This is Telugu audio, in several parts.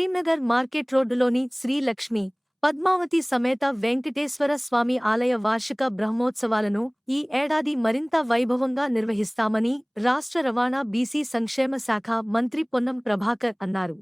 కరీంనగర్ మార్కెట్ రోడ్డులోని శ్రీలక్ష్మి పద్మావతి సమేత వెంకటేశ్వర స్వామి ఆలయ వార్షిక బ్రహ్మోత్సవాలను ఈ ఏడాది మరింత వైభవంగా నిర్వహిస్తామని రాష్ట్ర రవాణా బీసీ సంక్షేమ శాఖ మంత్రి పొన్నం ప్రభాకర్ అన్నారు.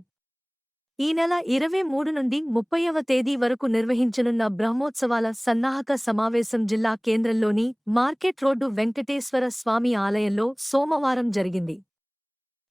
ఈ నెల ఇరవై మూడు నుండి ముప్పైవ తేదీ వరకు నిర్వహించనున్న బ్రహ్మోత్సవాల సన్నాహక సమావేశం జిల్లా కేంద్రంలోని మార్కెట్ రోడ్డు వెంకటేశ్వర స్వామి ఆలయంలో సోమవారం జరిగింది.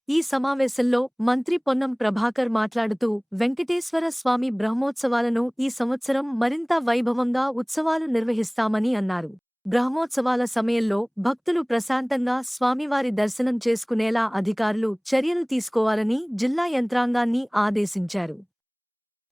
ఈ సమావేశంలో మంత్రి పొన్నం ప్రభాకర్ మాట్లాడుతూ వెంకటేశ్వర స్వామి బ్రహ్మోత్సవాలను ఈ సంవత్సరం మరింత వైభవంగా ఉత్సవాలు నిర్వహిస్తామని అన్నారు. బ్రహ్మోత్సవాల సమయంలో భక్తులు ప్రశాంతంగా స్వామివారి దర్శనం చేసుకునేలా అధికారులు చర్యలు తీసుకోవాలని జిల్లా యంత్రాంగాన్ని ఆదేశించారు.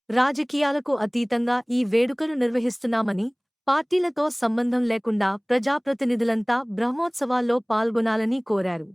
రాజకీయాలకు అతీతంగా ఈ వేడుకలు నిర్వహిస్తున్నామని పార్టీలతో సంబంధం లేకుండా ప్రజాప్రతినిధులంతా బ్రహ్మోత్సవాల్లో పాల్గొనాలని కోరారు.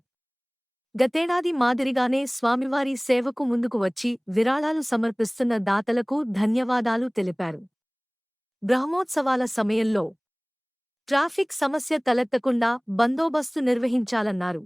గతేడాది మాదిరిగానే స్వామివారి సేవకు ముందుకు వచ్చి విరాళాలు సమర్పిస్తున్న దాతలకు ధన్యవాదాలు తెలిపారు. బ్రహ్మోత్సవాల సమయంలో ట్రాఫిక్ సమస్య తలెత్తకుండా బందోబస్తు నిర్వహించాలన్నారు.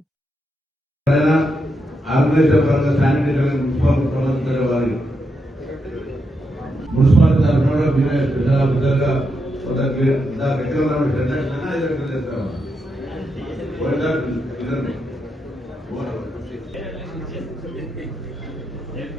మున్సిపాలిటీ తరఫున కూడా మీరే చాలా పెద్దగా ఒక దగ్గర ట్రాన్సాక్షన్ ఐదు లక్షలు చేస్తావా పోయినా ఇద్దరు అది ఇస్తున్నారు అది అది నాకు తెలుసు.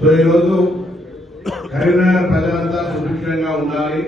సో ఈరోజు కరీంనగర్ ప్రజలంతా సుభిక్షంగా ఉండాలి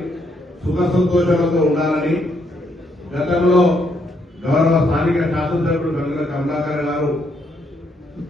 సుఖ సంతోషాలతో ఉండాలని. గతంలో గౌరవ స్థానిక శాసనసభ్యుడు గంగుల కమలాకర్ గారు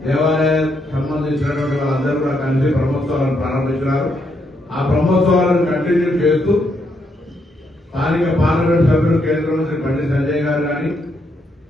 దేవాలయం సంబంధించినటువంటి వాళ్ళందరూ కూడా కలిసి బ్రహ్మోత్సవాలను ప్రారంభించినారు. ఆ బ్రహ్మోత్సవాలను కంటిన్యూ చేస్తూ స్థానిక పార్లమెంట్ సభ్యులు కేంద్ర మంత్రి బండి సంజయ్ గారు కానీ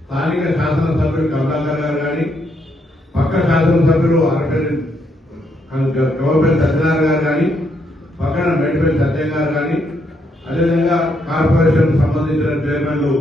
స్థానిక శాసనసభ్యులు కమలాకర్ గారు కానీ పక్క శాసనసభ్యులు అరపల్లి గవర్నమెంట్ సత్యనారాయణ గారు కానీ పక్కన మేడిపల్లి సత్యం గారు కానీ అదేవిధంగా కార్పొరేషన్ సంబంధించిన చైర్మన్లు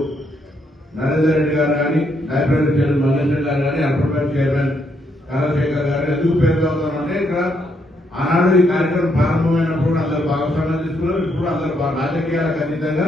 నరేందర్ రెడ్డి గారు కానీ లైబ్రరీ చైర్మన్ మల్లేశ్వరి గారు కానీ అర్పణపల్లి చైర్మన్ చంద్రశేఖర్ గారు ఎందుకు పేరు అవుతామంటే ఇక్కడ ఆనాడు ఈ కార్యక్రమం ప్రారంభమైనప్పుడు అందరు భాగస్వామ్యం తీసుకున్నారు. ఇప్పుడు అందరు రాజకీయాలకు అతీతంగా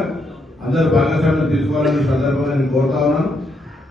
అందరు భాగస్వామ్యం తీసుకోవాలని సందర్భంగా నేను కోరుతా ఉన్నాను.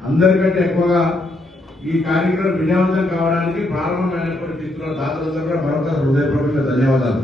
అందరికంటే ఎక్కువగా ఈ కార్యక్రమం విజయవంతం కావడానికి ప్రారంభమైనటువంటి చిత్ర దాతలందరూ కూడా మరొక హృదయపూర్వక ధన్యవాదాలు.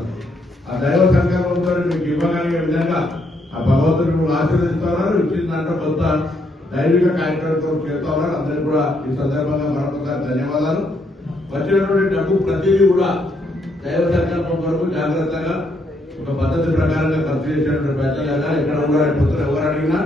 ఆ దైవ సంకల్పంతో మీకు ఇవ్వగలిగే విధంగా ఆ భగవంతుడు కూడా ఆశీర్వదిస్తున్నారు ఇచ్చిన దాంట్లో కొంత దైవిక కార్యక్రమంతో చేస్తా ఉన్నారు. అందరికీ కూడా ఈ సందర్భంగా మరొకసారి ధన్యవాదాలు. వచ్చినటువంటి డబ్బు ప్రతిదీ కూడా దైవ సంకల్పం వరకు జాగ్రత్తగా ఒక పద్ధతి ప్రకారంగా ఖర్చు చేసినటువంటి ప్రజలు ఎక్కడ కూడా ఎవరు అడిగినా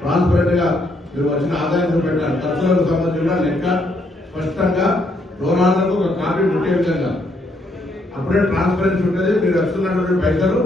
ట్రాన్స్పరెంట్గా మీరు వచ్చిన ఆదాయం పెట్టాలి. ఖర్చులకు సంబంధించిన లెక్క స్పష్టంగా డోనార్లకు ఒక కాపీ ఉండే విధంగా. అప్పుడే ట్రాన్స్పరెన్సీ ఉంటుంది. మీరు వస్తున్నటువంటి పైసలు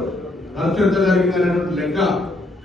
ఖర్చు ఎంత జరిగిందనేటువంటి లెక్క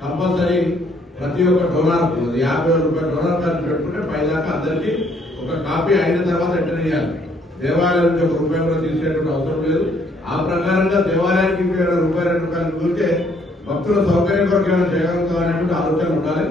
కంపల్సరీ ప్రతి ఒక్క డోనార్ యాభై వేల రూపాయల డోనార్ ఖర్చు పెట్టుకుంటే పైదాకా అందరికీ ఒక కాపీ అయిన తర్వాత రిటర్న్ చేయాలి దేవాలయం నుంచి ఒక రూపాయి కూడా తీసేటువంటి అవసరం లేదు. ఆ ప్రకారంగా దేవాలయానికి ఇంకా రూపాయలు రెండు రూపాయలు కూరితే భక్తుల సౌకర్యం కొరకు ఏమైనా చేయగలుగుతారు అనేటువంటి ఆలోచన ఉండాలి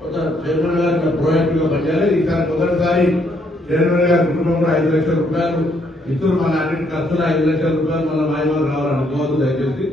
కొంత చైర్మన్ గారికి ప్రోయాక్టివ్గా పనిచేయాలి ఈసారి మొదటిసారి చైర్మన్ గారి కుటుంబంలో ఐదు లక్షల రూపాయలు ఇద్దరు మన అన్నింటి ఖర్చులు ఐదు లక్షల రూపాయలు మన మాయమాలు రావాలనుకోవద్దు దయచేసి.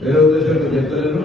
వేరే ఉద్దేశంతో చెప్తలేను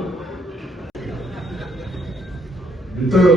మిత్రుడు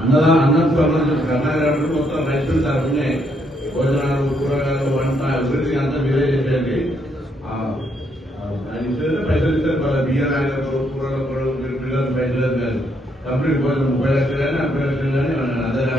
అన్నదా అన్నం సంబంధించిన కర్ణాగారు మొత్తం రైతుల తరఫునే భోజనాలు కూరగాయలు వంట అభివృద్ధి అంతా మీరే చేసేయండి. ఆ, ఆ, ఆయన ఇచ్చేది పైసలు ఇస్తారు వాళ్ళ బియ్యం ఆయన కూరలు కూడా మీరు పిల్లలు పైసలు అని కాదు కంప్లీట్ భోజనం ముప్పై లక్షలు కానీ అరవై లక్షలు కానీ అందరు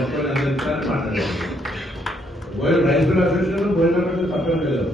రాష్ట్రాలు రైతుల అసోసియేషన్ భోజనం పెడితే తప్పేం లేదు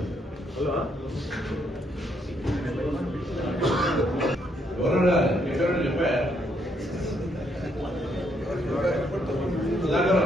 ఎవరన్నా ఎక్కడ చెప్పారు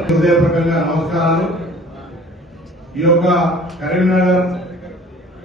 హృదయపూర్వకంగా నమస్కారాలు. ఈ యొక్క కరీంనగర్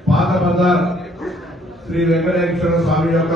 పాత బజార్ శ్రీ వెంకటేశ్వర స్వామి యొక్క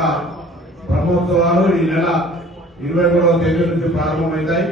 బ్రహ్మోత్సవాలు ఈ నెల ఇరవై మూడవ తేదీ నుంచి ప్రారంభమవుతాయి.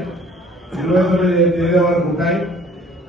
ఇరవై తొమ్మిది తేదీ వరకు ఉంటాయి.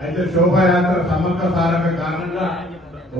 అయితే శోభాయాత్ర సమర్థ సారక కారణంగా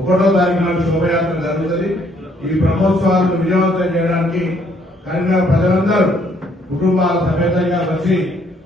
ఒకటో తారీఖు నాడు శోభయాత్ర జరుగుతుంది. ఈ బ్రహ్మోత్సవాలను విజయవంతం చేయడానికి కరీంనగర్ ప్రజలందరూ కుటుంబాల సమేతంగా వచ్చి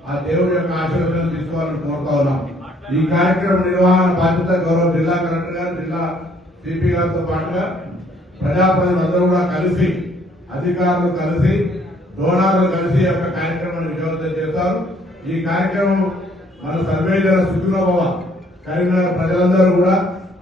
ఆ దేవుడి యొక్క ఆశీర్వాదం తీసుకోవాలని కోరుతా ఉన్నాం. ఈ కార్యక్రమ నిర్వహణ బాధ్యత గౌరవ జిల్లా కలెక్టర్ గారు జిల్లా సిపి గారితో పాటుగా ప్రజాప్రతినిధులందరూ కూడా కలిసి అధికారులు కలిసి డోనార్లు కలిసి యొక్క కార్యక్రమం ఈ కార్యక్రమం మన సర్వేజన సుఖినోభవ కరీంనగర్ ప్రజలందరూ కూడా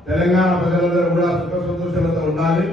తెలంగాణ ప్రజలందరూ కూడా సుఖ సంతోషాలతో ఉండాలి.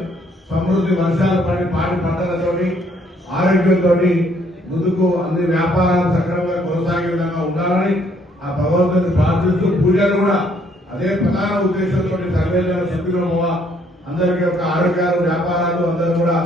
సమృద్ధి వర్షాలు పడి పాడి పంటలతోటి ఆరోగ్యంతో ముందుకు అన్ని వ్యాపారాలు సక్రమంగా కొనసాగే విధంగా ఉండాలని ఆ భగవంతుని ప్రార్థిస్తూ పూజలు కూడా అదే ప్రధాన ఉద్దేశంతో సర్వేలో సభ్యులు అందరికీ యొక్క ఆరోగ్యాలు వ్యాపారాలు అందరూ కూడా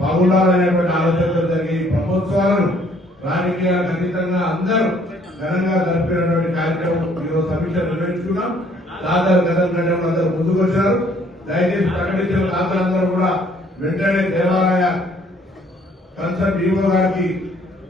బాగుండాలనేటువంటి ఆలోచనతో జరిగే ఈ బ్రహ్మోత్సవాలను రాజకీయాలకు అతీతంగా అందరూ ఘనంగా జరిపినటువంటి కార్యక్రమం ఈరోజు సమీక్ష నిర్వహించుకున్నాం. దాదాపు గతం కంటే అందరూ ముందుకు వచ్చారు. దయచేసి ప్రకటించిన దాతలందరూ కూడా వెంటనే దేవాలయ కన్సర్ట్ ఈవో గారికి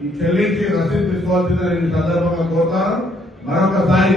ఈ చెల్లించి రసీదు తీసుకోవాల్సిందని ఈ సందర్భంగా కోరుతాను. మరొకసారి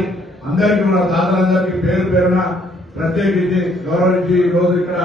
అందరికీ కూడా దాతలందరికీ పేరు పేరున ప్రత్యేకించి గౌరవించి ఈ రోజు ఇక్కడ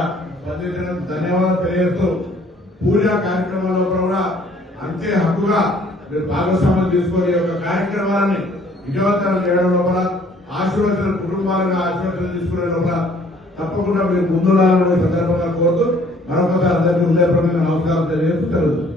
ప్రతిదిన ధన్యవాదాలు తెలియజేస్తూ పూజా కార్యక్రమాల్లో కూడా అంతే హక్కుగా మీరు భాగస్వామ్యం తీసుకొని ఈ యొక్క కార్యక్రమాన్ని విజయవంతం చేయడం లోపల ఆశీర్వచన కుటుంబాలుగా ఆశీర్వచనం తీసుకునే లోపల తప్పకుండా మీరు ముందులాలని సందర్భంగా కోరుతూ మరొకసారి అందరికీ హృదయపూర్వకంగా నమస్కారం తెలియజేస్తూ జరుగుతుంది